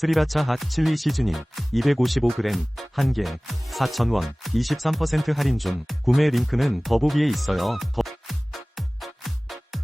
스리라차 핫 칠리 시즈닝 255g 1개 4,000원 23% 할인 중 구매 링크는 더보기에 있어요. 더...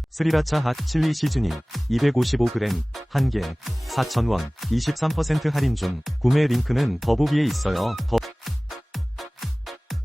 스리라차 핫 칠리 시즈닝 255g 1개 4,000원 23% 할인 중 구매 링크는 더보기에 있어요. 더...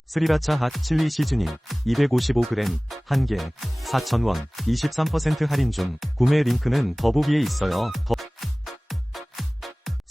스리라차 핫 칠리 시즈닝 255g 1개 4,000원 23% 할인 중 구매 링크는 더보기에 있어요. 더...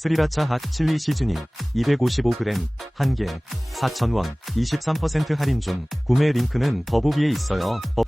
스리라차 핫 칠리 시즈닝 255g 1개 4,000원 23% 할인 중 구매 링크는 더보기에 있어요. 더...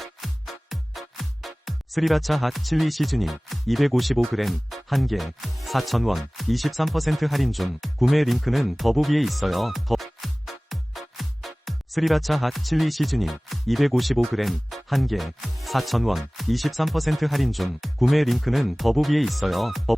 스리라차 핫 칠리 시즈닝 255g 1개 4,000원 23% 할인 중 구매 링크는 더보기에 있어요. 더... 스리라차 핫 칠리 시즈닝 255g 1개 4,000원 23% 할인 중 구매 링크는 더보기에 있어요. 더...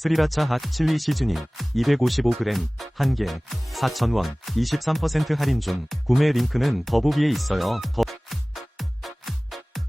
스리라차 핫 칠리 시즈닝 255g 1개 4,000원 23% 할인 중 구매 링크는 더보기에 있어요. 더...